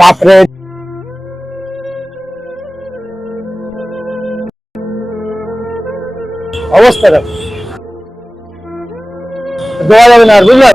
বাপরে। অবস্থা দেখো। দেওয়া যাবে না আর বুঝলে?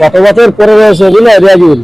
কত বছর পরে রয়েছে বুঝলে রিয়াজুল।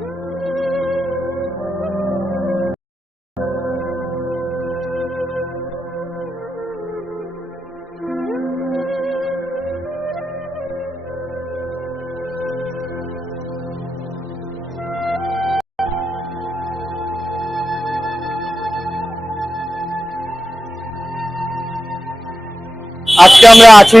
আজকে আমরা আছি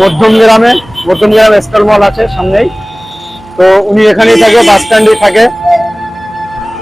মধ্যম গ্রামে মধ্যম গ্রাম স্টল মল আছে সামনেই তো উনি এখানেই থাকে বাস স্ট্যান্ডেই থাকে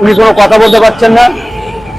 উনি কোনো কথা বলতে পারছেন না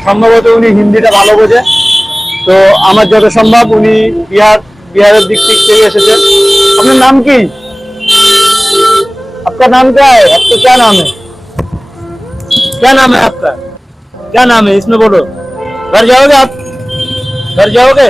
সম্ভবত উনি হিন্দিটা ভালো বোঝে তো আমার যত সম্ভব উনি বিহার বিহারের দিক থেকে থেকে এসেছেন আপনার নাম কি आपका नाम क्या है आपका क्या नाम है क्या नाम है आपका क्या नाम है इसमें बोलो घर जाओगे आप घर जाओगे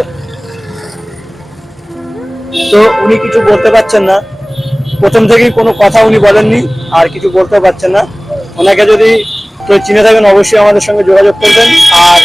তো উনি কিছু বলতে পারছেন না। প্রথম থেকেই কোনো কথা উনি বলেননি, আর কিছু বলতে পারছেন না। ওনাকে যদি কেউ চিনে থাকেন, অবশ্যই আমাদের সঙ্গে যোগাযোগ করবেন, আর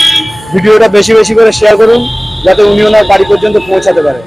ভিডিওটা বেশি বেশি করে শেয়ার করুন, যাতে উনি ওনার বাড়ি পর্যন্ত পৌঁছাতে পারে।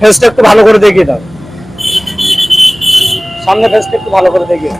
ফেসটা একটু ভালো করে দেখিয়ে দাও। সামনে ফেসটা একটু ভালো করে দেখিয়ে।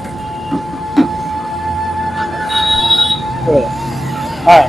হ্যাঁ।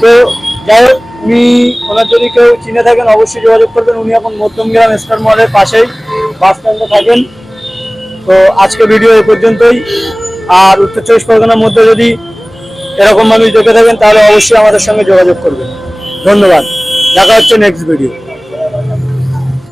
তো যাই হোক উনি ওনার যদি কেউ চিনে থাকেন, অবশ্যই যোগাযোগ করবেন। উনি এখন মধ্যমগ্রাম স্টার মলের পাশেই বাস স্ট্যান্ডে থাকেন। তো আজকে ভিডিও এ পর্যন্তই। আর উত্তর চব্বিশ পরগনার মধ্যে যদি এরকম মানুষ দেখে থাকেন, তাহলে অবশ্যই আমাদের সঙ্গে যোগাযোগ করবেন। ধন্যবাদ। দেখা হচ্ছে নেক্সট ভিডিও